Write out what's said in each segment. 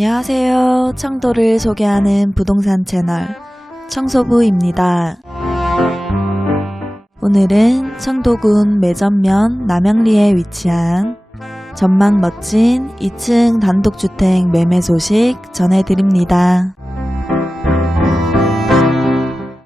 안녕하세요. 청도를 소개하는 부동산 채널 청소부입니다. 오늘은 청도군 매전면 남양리에 위치한 전망 멋진 2층 단독주택 매매 소식 전해드립니다.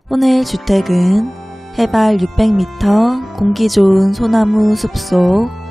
오늘 주택은 해발 600m 공기 좋은 소나무 숲속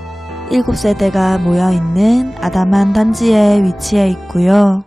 7세대가 모여있는 아담한 단지에 위치해 있고요.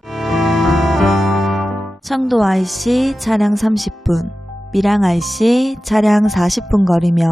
청도 IC 차량 30분, 밀양 IC 차량 40분 거리며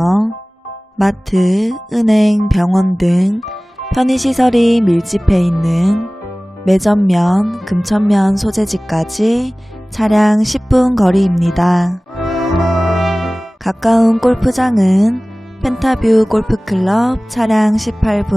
마트, 은행, 병원 등 편의시설이 밀집해 있는 매전면, 금천면 소재지까지 차량 10분 거리입니다. 가까운 골프장은 펜타뷰 골프클럽 차량 18분,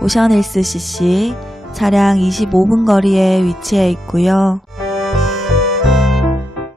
오션힐스 CC 차량 25분 거리에 위치해 있고요.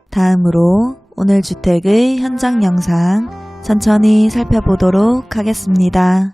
다음으로 오늘 주택의 현장 영상 천천히 살펴보도록 하겠습니다.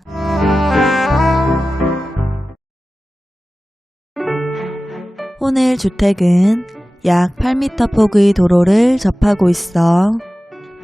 오늘 주택은 약 8m 폭의 도로를 접하고 있어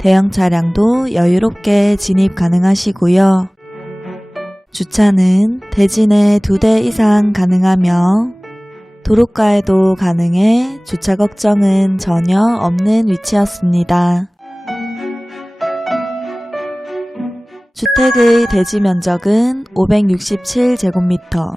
대형 차량도 여유롭게 진입 가능하시고요. 주차는 대진에 두 대 이상 가능하며 도로가에도 가능해 주차 걱정은 전혀 없는 위치였습니다. 주택의 대지 면적은 567제곱미터,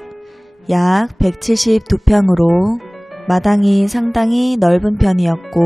약 172평으로 마당이 상당히 넓은 편이었고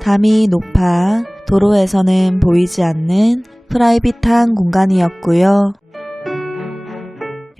담이 높아 도로에서는 보이지 않는 프라이빗한 공간이었고요.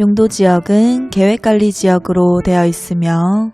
용도 지역은 계획관리 지역으로 되어 있으며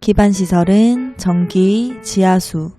기반 시설은 전기, 지하수,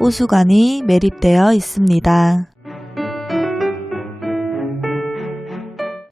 호수관이 매립되어 있습니다.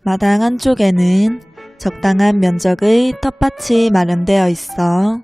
마당 한쪽에는 적당한 면적의 텃밭이 마련되어 있어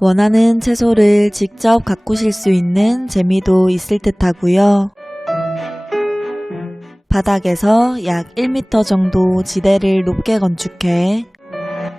원하는 채소를 직접 가꾸실 수 있는 재미도 있을 듯 하고요. 바닥에서 약 1m 정도 지대를 높게 건축해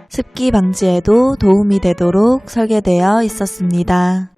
습기 방지에도 도움이 되도록 설계되어 있었습니다.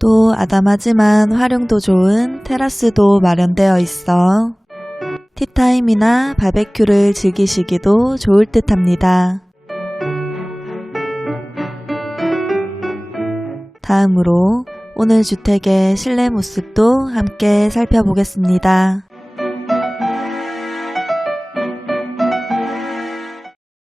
또 아담하지만 활용도 좋은 테라스도 마련되어 있어 티타임이나 바베큐를 즐기시기도 좋을 듯 합니다. 다음으로 오늘 주택의 실내 모습도 함께 살펴보겠습니다.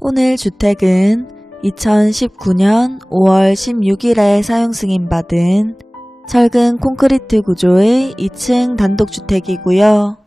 오늘 주택은 2019년 5월 16일에 사용 승인받은 철근 콘크리트 구조의 2층 단독주택이고요.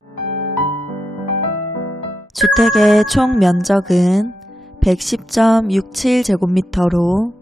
주택의 총 면적은 110.67제곱미터로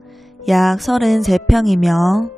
약 33평이며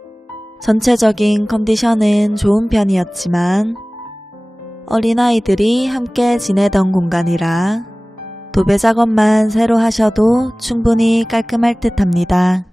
전체적인 컨디션은 좋은 편이었지만 어린아이들이 함께 지내던 공간이라 도배 작업만 새로 하셔도 충분히 깔끔할 듯 합니다.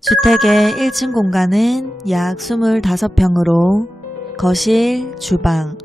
주택의 1층 공간은 약 25평으로 거실, 주방,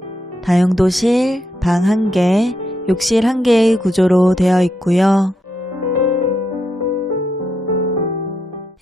다용도실, 방 1개, 욕실 1개의 구조로 되어 있고요.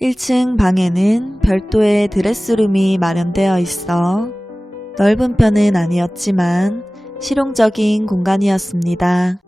1층 방에는 별도의 드레스룸이 마련되어 있어 넓은 편은 아니었지만 실용적인 공간이었습니다.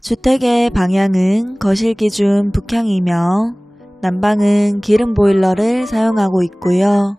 주택의 방향은 거실 기준 북향이며 난방은 기름 보일러를 사용하고 있고요.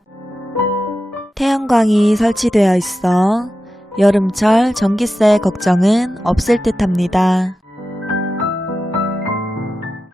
태양광이 설치되어 있어 여름철 전기세 걱정은 없을 듯 합니다.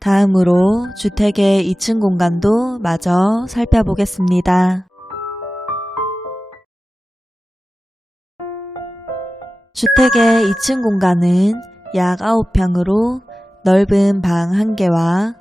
다음으로 주택의 2층 공간도 마저 살펴보겠습니다. 주택의 2층 공간은 약 9평으로 넓은 방 1개와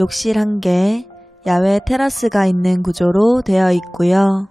욕실 1개, 야외 테라스가 있는 구조로 되어 있고요.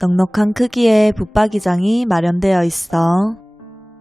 넉넉한 크기의 붙박이장이 마련되어 있어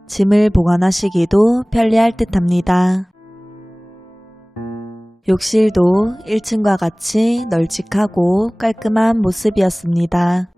짐을 보관하시기도 편리할 듯 합니다. 욕실도 1층과 같이 널찍하고 깔끔한 모습이었습니다.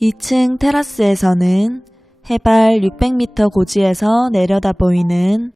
2층 테라스에서는 해발 600m 고지에서 내려다 보이는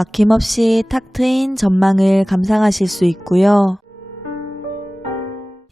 막힘없이 탁 트인 전망을 감상하실 수 있고요.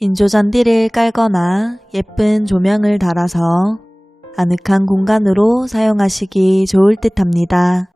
인조잔디를 깔거나 예쁜 조명을 달아서 아늑한 공간으로 사용하시기 좋을 듯 합니다.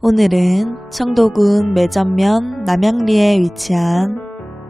오늘은 청도군 매전면 남양리에 위치한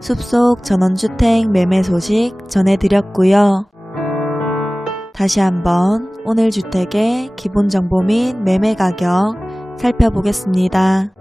숲속 전원주택 매매 소식 전해드렸고요. 다시 한번 오늘 주택의 기본 정보 및 매매 가격 살펴보겠습니다.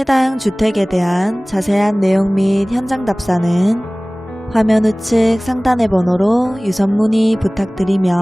해당 주택에 대한 자세한 내용 및 현장 답사는 화면 우측 상단의 번호로 유선 문의 부탁드리며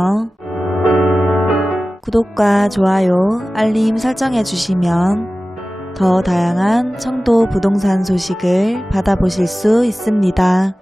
구독과 좋아요, 알림 설정해 주시면 더 다양한 청도 부동산 소식을 받아보실 수 있습니다.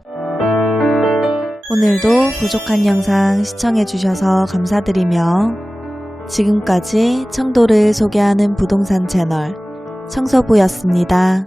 오늘도 부족한 영상 시청해 주셔서 감사드리며 지금까지 청도를 소개하는 부동산 채널 청소부였습니다.